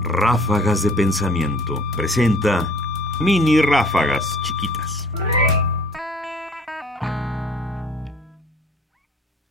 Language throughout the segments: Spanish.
Ráfagas de Pensamiento presenta mini ráfagas chiquitas.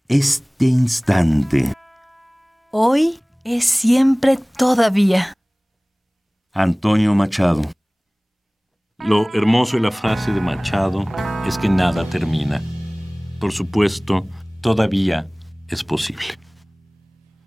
Este instante. Hoy es siempre todavía. Antonio Machado. Lo hermoso de la frase de Machado es que nada termina. Por supuesto, todavía es posible.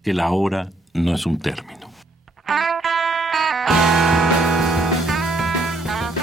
Que la hora no es un término.